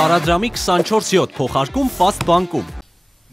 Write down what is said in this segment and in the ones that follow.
Տարադրամի 24-7 փոխարկում Fast Bank-ում։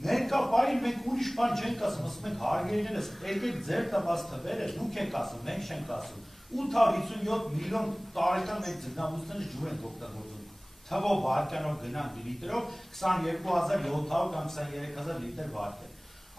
Մենք կա բայ մենք ուրիշ բան չենք ասում, ասում ենք հարգելիներս, եկեք ձեր տված թվերը դուք եք ասում, մենք չենք ասում։ 857 միլիոն տարեկան մենք ձգնամուտները ջուր ենք օգտագործում։ Թվով վարկանով գնանք լիտրով 22700 կամ 23000 լիտր վարկ է։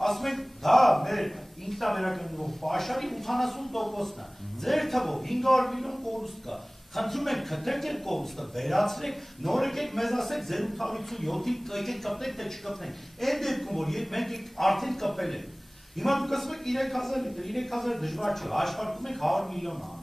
Ասում ենք դա մեր ինքնավերականգնող պաշարի 80%-ն է։ Ձեր թվով 500 միլիոն կորուստ կա։ Խնդրում ենք քթեք այդ կորուստը, վերացրեք, նոր եկեք մեզ ասեք 0.57-ին եկեք կպնեք, թե չկպնենք։ Այն դեպքում որ երբ մենք արդեն կպել ենք։ Հիմա դուք ասում եք 3000 լիտր, 3000 դժվար չէ, հաշվարկում ենք 100 միլիոն ան։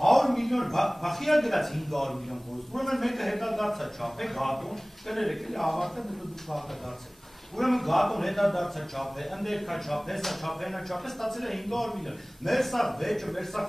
100 միլիոն բախիա գրած 500 միլիոն կորուստ։ Ուրեմն մեկը հետադարձա չափ է գատուն, կներեք, էլի ավարտը դու դուք հաղթադարձեք։ Ուրեմն գատուն հետադարձա չափ է, ընդերքա չափ է, սա չափ է, նա չափ է, ստացել է 500 միլիոն։ Մեր սա վեճը, մեր սա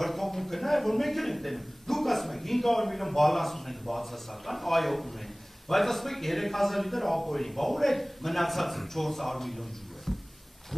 վրտոմունքը նա է, որ մենք էլ ենք տենում։ Դուք ասում եք 500 միլիոն բալանս ունենք բացասական, այո ունենք։ Բայց ասում եք 3000 լիտր ապօրինի, բա ուր է մնացած 400 միլիոն ջուրը։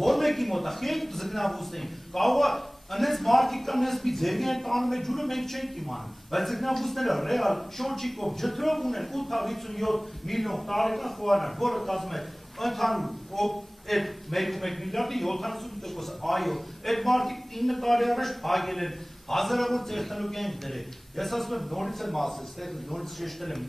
Որ մեկի մոտ է, խենք զգնավուստին, կարող է Անես մարդիկ կան ես մի ձևի են տանում է ջուրը մենք չենք իմանում, բայց ձգնաբույսները ռեալ շոնչիկով ջտրով ունեն 857 միլիոն տարեկան խոհանար, որը կազմում է ընդհանուր այդ 1.1 միլիարդի 70%-ը, այո, այդ մարդիկ 9 տարի առաջ փակել են հազարավոր տեխնոլոգիա են դրել։ Ես ասում եմ նորից եմ ասել, ստեղ նորից շեշտել եմ,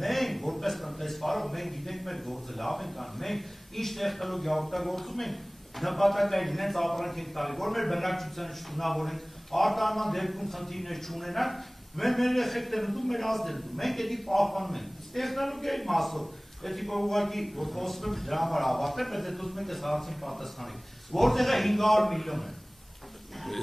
մենք որպես տնտեսվարող մենք գիտենք մեր գործը լավ ենք անում, մենք ինչ տեխնոլոգիա օգտագործում ենք, նպատակային իրենց ապրանք ենք տալի, որ մեր բնակչությանը չունավորենք, արտանման դեպքում խնդիրներ չունենանք, մեր մեր էֆեկտները դու մեր ազդել դու, մենք էդի պահպանում ենք։ Տեխնոլոգիայի մասով, էդի ուղղակի որ խոսում եմ դրա համար ավարտել, բայց ուզում եք այս հարցին պատասխանենք։ Որտեղ է 500 միլիոն է։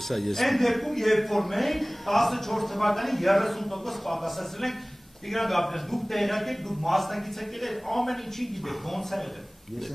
Սա ես Այն դեպքում, երբ որ մենք 14 թվականին 30% պակասացրել ենք Տիգրան Գաբրիել, դուք տեղյակ եք, դուք մասնակից եք եղել, ամեն ինչին գիտեք, ոնց է եղել։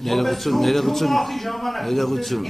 ներողություն, ներողություն, ներողություն,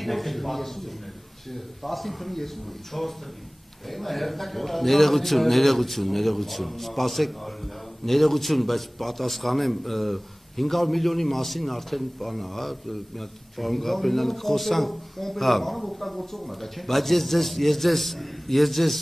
10-ին քնի ես ունեի։ 4 թվի։ ներողություն, ներողություն, ներողություն։ Սպասեք, ներողություն, բայց պատասխանեմ 500 միլիոնի մասին արդեն բան է, հա, մի հատ պարոն Գաբրելյան խոսանք, հա։ Բայց ես ձեզ ես ձեզ ես ձեզ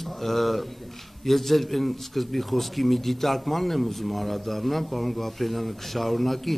ես ձեր այն սկզբի խոսքի մի դիտարկմանն եմ ուզում անդրադառնալ, պարոն Գաբրելյանը կշարունակի։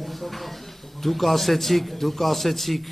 Դուք ասեցիք, դուք ասեցիք,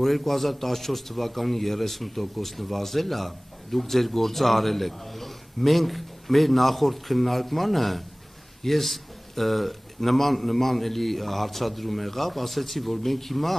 որ 2014 թվականին 30% նվազել է, դուք ձեր գործը արել եք։ Մենք մեր նախորդ քննարկմանը ես նման նման էլի հարցադրում եղավ, ասեցի, որ մենք հիմա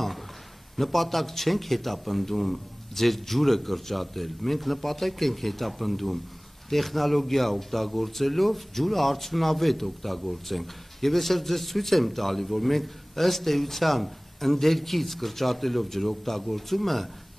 նպատակ չենք հետապնդում ձեր ջուրը կրճատել, մենք նպատակ ենք հետապնդում տեխնոլոգիա օգտագործելով ջուրը արդյունավետ օգտագործենք։ Եվ ես էլ ձեզ ցույց եմ տալի, որ մենք ըստ էության ընդերքից կրճատելով ջրօգտագործումը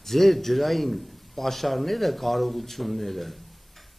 ձեր ջրային պաշարները, կարողությունները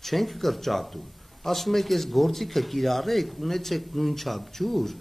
չենք կրճատում։ Ասում եք, այս գործիքը կիրառեք, ունեցեք նույն չափ ջուր,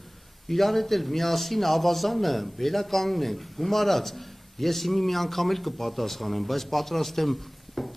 իրար հետ էլ միասին ավազանը վերականգնենք, գումարած։ Ես իմի մի անգամ էլ կպատասխանեմ, բայց պատրաստ եմ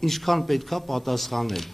ինչքան պետքա պատասխանել։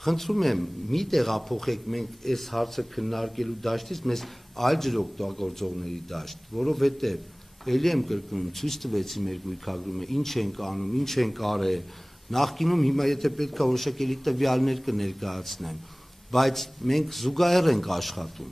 Խնդրում եմ, մի տեղափոխեք մենք այս հարցը քննարկելու դաշտից մեզ այլ ջրօգտագործողների դաշտ, որովհետև ելի եմ կրկնում, ցույց տվեցի մեր գույքագրումը, ինչ ենք անում, ինչ ենք արել։ Նախկինում հիմա եթե պետքա որոշակելի տվյալներ կներկայացնեմ, բայց մենք զուգահեռ ենք աշխատում։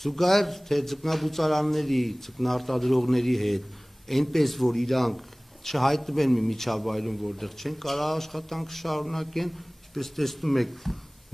Զուգահեռ թե ձկնաբուծարանների, ձկնարտադրողների հետ, այնպես որ իրանք չհայտնվեն մի միջավայրում, որտեղ չեն կարող աշխատանք շարունակեն, ինչպես տեսնում եք,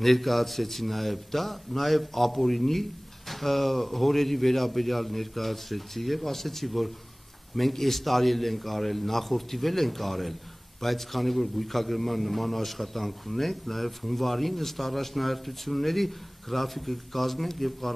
ներկայացրեցի նաև դա, նաև ապորինի հորերի վերաբերյալ ներկայացրեցի եւ ասեցի, որ մենք այս տարի ենք արել, նախորդիվել ենք արել, բայց քանի որ գույքագրման նման աշխատանք ունենք, նաև հունվարին ըստ առաջնահերթությունների գրաֆիկը կազմենք եւ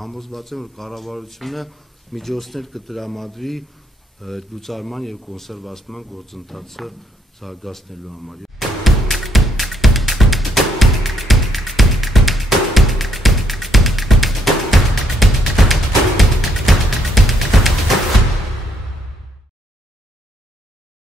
համոզված եմ, որ կառավարությունը միջոցներ կտրամադրի լուծարման եւ կոնսերվացման գործընթացը զարգացնելու համար։